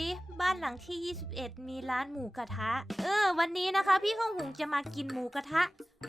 วิบ้านหลังที่ 21 มีร้านหมูกระทะ เออ วันนี้นะคะ พี่ข้าวหุงจะมากินหมูกระทะ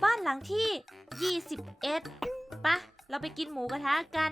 บ้านหลังที่ 21ปะเราไปกินหมูกระทะกัน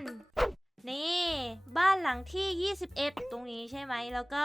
นี่ บ้านหลังที่ 21 ตรงนี้ใช่ไหมแล้วก็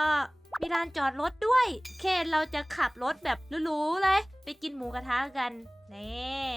มีลานจอดรถด้วย เคเราจะขับรถแบบหรูๆเลย ไปกินหมูกระทะกัน นี่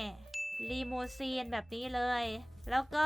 ลีมูซีนแบบนี้เลย แล้วก็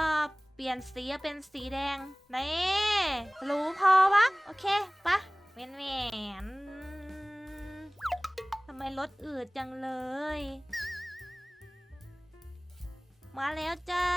เปลี่ยนสีเป็นสีแดง นี่หรูพอวะ โอเคปะ แมนแมนทำไมรถอืดจังเลย มาแล้วจ้า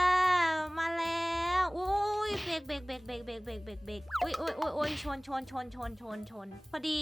มาแล้วอุ้ยเบรกเบรกเบรกเบรกเบรกเบรกเบรกเบรกอุ้ยอุ้ยอุ้ยอุ้ยชนชนชนชนชนชน พอดี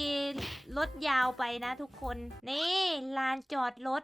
รถยาวไปนะทุกคน นี่ลานจอดรถ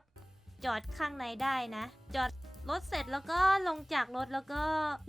จอดข้างในได้นะ จอด รถเสร็จแล้วก็ลงจากรถแล้วก็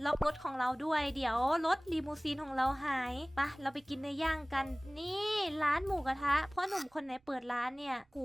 ล็อกรถของเราด้วย เดี๋ยวรถลีมูซีนของเราหายปะเราไปกินเนื้อย่างกัน นี่ร้านหมูกระทะพ่อหนุ่มคนไหนเปิดร้านเนี่ยโห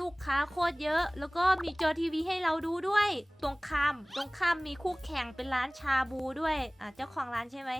ลูกค้าโคตรเยอะ แล้วก็มีจอทีวีให้เราดูด้วย ตรงข้ามตรงข้ามมีคู่แข่งเป็นร้านชาบูด้วยอะเจ้าของร้านใช่ไหม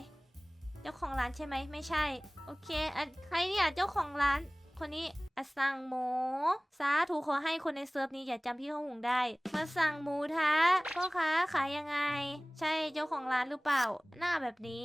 เจ้าของร้านใช่ไหมไม่ใช่ โอเคอะใครเนี่ยเจ้าของร้านคนนี้อะสั่งหมูสาธุขอให้คนในเซิร์ฟนี้อย่าจำพี่ข้าวหุงได้ มาสั่งหมูทะพ่อค้าขายยังไง ใช่เจ้าของร้านหรือเปล่า หน้าแบบนี้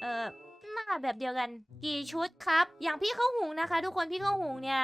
เออหน้าแบบเดียวกัน กี่ชุดครับ อย่างพี่ข้าวหุงนะคะ ทุกคนพี่ข้าวหุงเนี่ย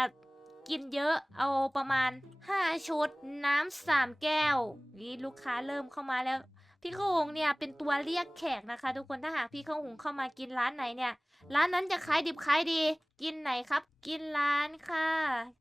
กินเยอะเอาประมาณ 5 ชุด น้ำสามแก้วนี่ลูกค้าเริ่มเข้ามาแล้ว พี่ข้าวหุงเนี่ยเป็นตัวเรียกแขกนะคะ ทุกคนถ้าหากพี่ข้าวหุงเข้ามากินร้านไหนเนี่ย ร้านนั้นจะขายดิบขายดี กินไหนครับ กินร้านค่ะ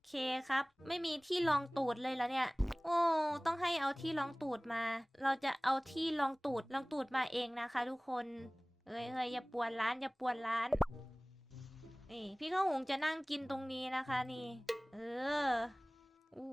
เคครับ ไม่มีที่รองตูดเลยแล้วเนี่ย โอ้ต้องให้เอาที่รองตูดมา เราจะเอาที่รองตูดรองตูดมาเองนะคะ ทุกคนเอ้ยเอ้ยอย่าปวนร้านอย่าปวนร้านนี่พี่ข้าวหงจะนั่งกินตรงนี้นะคะนี่ เออโอ้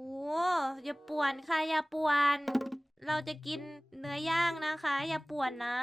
อย่าปวนค่ะอย่าปวน เราจะกินเนื้อย่างนะคะ อย่าปวนนะ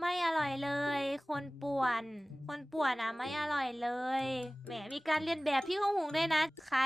ไม่อร่อยเลย คนป่วน คนป่วนอะไม่อร่อยเลย แหมมีการเรียนแบบพี่ข้าวหงด้วยนะ ใคร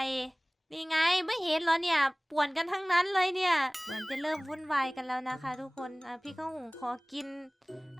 นี่ไงไม่เห็นเหรอเนี่ยป่วนกันทั้งนั้นเลยเนี่ย เหมือนจะเริ่มวุ่นวายกันแล้วนะคะ ทุกคนอะพี่ข้าวหงขอกิน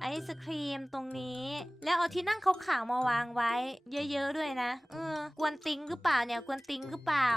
ไอศครีมตรงนี้ แล้วเอาที่นั่งขาวๆมาวางไว้ เยอะๆด้วยนะเออกวนติงหรือเปล่าเนี่ยกวนติงหรือเปล่า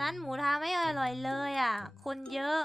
ร้านหมูทาไม่อร่อยเลยอะ คนเยอะ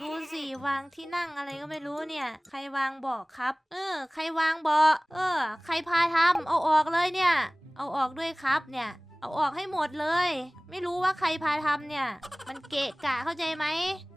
ดูสิวางที่นั่งอะไรก็ไม่รู้เนี่ย ใครวางบอกครับ เออ ใครวางบอกเออ ใครพาทำเอาออกเลยเนี่ย เอาออกด้วยครับเนี่ย เอาออกให้หมดเลย ไม่รู้ว่าใครพาทำเนี่ย มันเกะกะเข้าใจไหม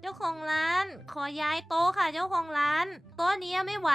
เจ้าของร้าน ขอย้ายโต๊ะค่ะ เจ้าของร้าน โต๊ะนี้ไม่ไหว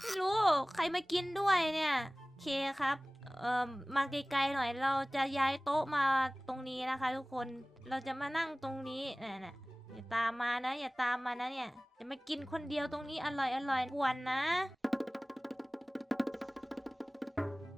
ไม่รู้ใครมากินด้วยเนี่ยเคครับ เอ่อ มาไกลๆหน่อย เราจะย้ายโต๊ะมาตรงนี้นะคะ ทุกคน เราจะมานั่งตรงนี้น่ะน่ะอย่าตามมานะ อย่าตามมานะเนี่ย จะมากินคนเดียวตรงนี้อร่อยอร่อยป่วนนะ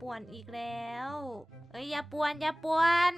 ป่วนอีกแล้ว เอ้ยอย่าป่วนอย่าป่วน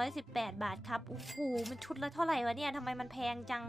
218 บาทครับ โอ้โห มันชุดละเท่าไหร่วะเนี่ยทำไมมันแพงจัง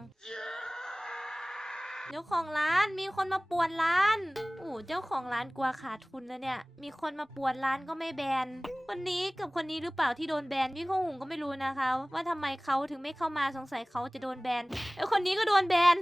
เจ้าของร้านมีคนมาป่วนร้านโอ้เจ้าของร้านกลัวขาดทุนแล้วเนี่ย มีคนมาป่วนร้านก็ไม่แบน คนนี้กับคนนี้หรือเปล่าที่โดนแบนพี่ข้าหุงก็ไม่รู้นะคะ ว่าทำไมเขาถึงไม่เข้ามาสงสัยเขาจะโดนแบนเอ้คนนี้ก็โดนแบน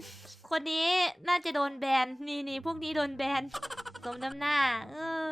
คนนี้น่าจะโดนแบน นี่นี่พวกนี้โดนแบนสมน้ำหน้า เออ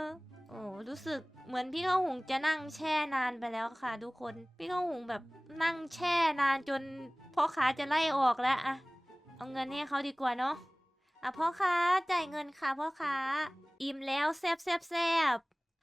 โอ้รู้สึกเหมือนพี่ข้าวหุงจะนั่งแช่นานไปแล้วค่ะ ทุกคน พี่ข้าวหุงแบบนั่งแช่นานจนพ่อค้าจะไล่ออกแล้วอะเอาเงินให้เขาดีกว่าเนาะอะพ่อค้าจ่ายเงินค่ะพ่อค้า อิ่มแล้วแซบแซบแซบ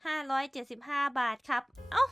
ห้าร้อยเจ็ดสิบห้าบาทครับ เอ้า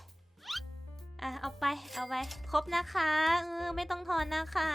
อะเอาไปเอาไปครบนะคะเออไม่ต้องทอนนะคะ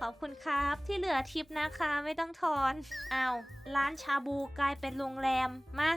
ขอบคุณครับที่เหลือทิปนะคะไม่ต้องทอนอ้าวร้านชาบูกลายเป็นโรงแรมมา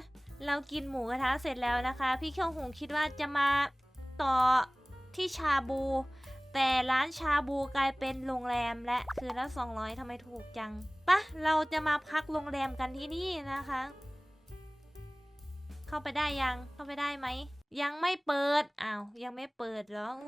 เรากินหมูกระทะเสร็จแล้วนะคะ พี่เขียวหงคิดว่าจะมาต่อที่ชาบู แต่ร้านชาบูกลายเป็นโรงแรมและคืนละ200ทำไมถูกจังปะเราจะมาพักโรงแรมกันที่นี่นะคะ เข้าไปได้ยังเข้าไปได้ไหมยังไม่เปิดอ้าวยังไม่เปิดเหรออ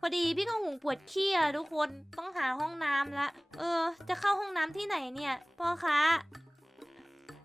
พอดีพี่กองหุงปวดขี้อะทุกคนต้องหาห้องน้ำละ เออ จะเข้าห้องน้ำที่ไหนเนี่ยพ่อค้า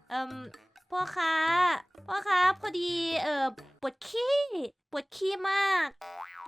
เอ่ม พ่อค้าพ่อค้าพอดีเออปวดขี้ปวดขี้มาก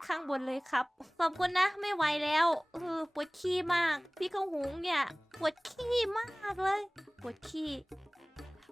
ข้างบนเลยครับขอบคุณนะไม่ไหวแล้วเออปวดขี้มาก พี่ข้าวหุงเนี่ยปวดขี้มากเลย ปวดขี้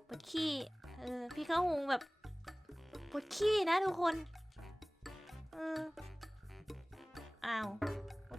ปวดขี้เออพี่ข้าวหุงแบบปวดขี้นะทุกคนเออ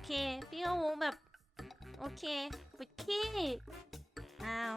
เค พี่ก็วงแบบโอเคไปขี้อ้าว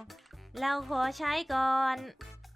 เราขอใช้ก่อน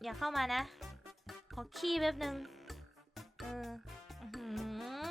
อย่าเข้ามานะ ขอขี้แป๊บนึง เอออื้อหื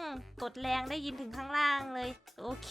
อกดแรงได้ยินถึงข้างล่างเลย โอเค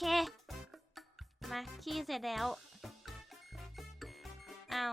มาขี้เสร็จแล้วเอา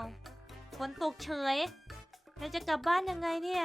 ฝนตกเฉยเราจะกลับบ้านยังไงเนี่ย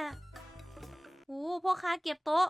โอ้พ่อค้าเก็บโต๊ะ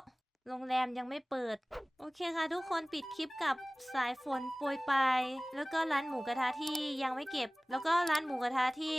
โรงแรมยังไม่เปิด โอเคค่ะทุกคนปิดคลิปกับสายฝนโปรยปลายแล้วก็ร้านหมูกระทะที่ยังไม่เก็บ แล้วก็ร้านหมูกระทะที่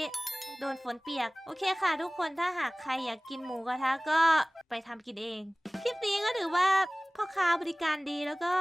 โดนฝนเปียก โอเคค่ะ ทุกคนถ้าหากใครอยากกินหมูกระทะก็ไปทำกินเอง คลิปนี้ก็ถือว่าพ่อค้าบริการดีแล้วก็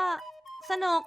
สนุก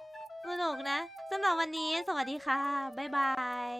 สนุกนะสำหรับวันนี้สวัสดีค่ะ บ๊ายบาย